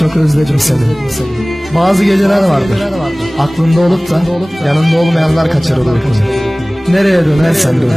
Çok özledim seni. Bazı geceler vardır. Aklında olup da yanında olmayanlar kaçırır uykunu. Nereye dönersen dön.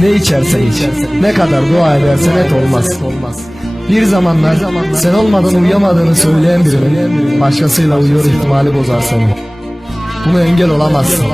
Ne içersen iç. Ne kadar dua edersen et olmaz. Bir zamanlar sen olmadan uyuyamadığını söyleyen birinin başkasıyla uyuyor ihtimali bozar seni. Buna engel olamazsın.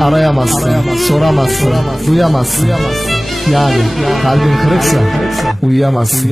Arayamazsın. Soramazsın. Duyamazsın. Yani kalbin kırıksa uyuyamazsın.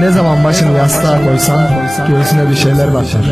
Ne zaman başını yastığa koysan göğsüne bir şeyler batar.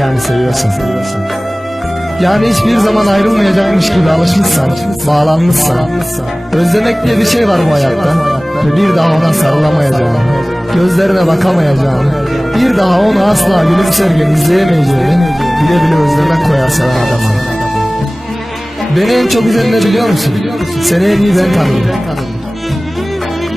Yani seviyorsun. Yani hiçbir zaman ayrılmayacakmış gibi alışmışsan, bağlanmışsan. Özlemek diye bir şey var bu hayatta. Ve bir daha ona sarılamayacağını, gözlerine bakamayacağını, bir daha onu asla gülümserken izleyemeyeceğini bile bile özlemek koyar sana adama. Beni en çok üzen biliyor musun? Seni en iyi ben tanıyorum.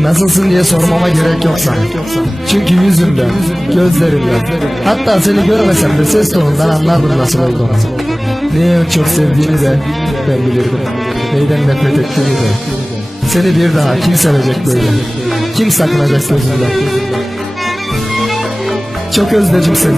Nasılsın diye sormama gerek yok sana. Çünkü yüzümden, gözlerimden, hatta seni görmesem de ses tonundan anlardım nasıl olduğunu. Neyi en çok sevdiğini de ben bilirdim. Neyden nefret ettiğini de. Seni bir daha kim sevecek böyle? Kim sakınacak gözünden? Çok özledim seni.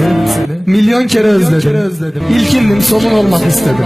Milyon kere özledim. İlkindim sonun olmak istedim.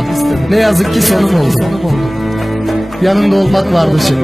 Ne yazık ki sonum oldu. Yanında olmak vardı şimdi.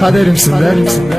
Kaderimsin der,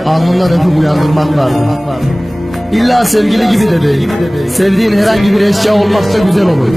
alnından öpüp uyandırmak vardı. İlla sevgili gibi de değil. Sevdiğin herhangi bir eşya olmak da güzel olurdu.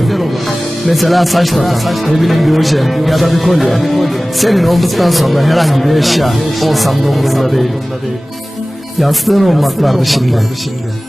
Mesela saç takan, ne bileyim bir oje ya da bir kolye. Senin olduktan sonra herhangi bir eşya olsam da umurumda değil. Yastığın olmak vardı şimdi.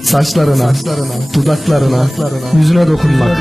Saçlarına, dudaklarına, yüzüne dokunmak.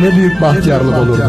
Ne büyük bahtiyarlık olurdu.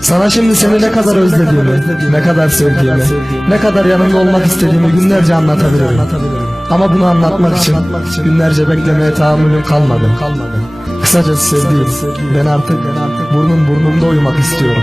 Sana şimdi seni ne kadar özlediğimi, ne kadar sevdiğimi, ne kadar yanında olmak istediğimi günlerce anlatabilirim. Ama bunu anlatmak için günlerce beklemeye tahammülüm kalmadı. Kısacası sevdiğim, ben artık burnum burnumda uyumak istiyorum.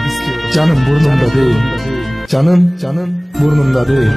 Canım burnumda değil. Canım, canım burnumda değil.